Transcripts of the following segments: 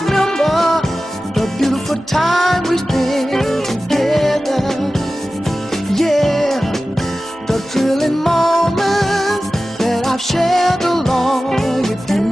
remember the beautiful time we spent together. Yeah, the thrilling moments that I've shared along with you.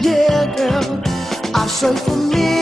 Yeah, girl, I've searched for me.